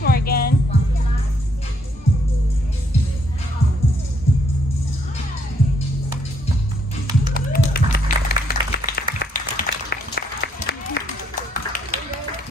Morgan.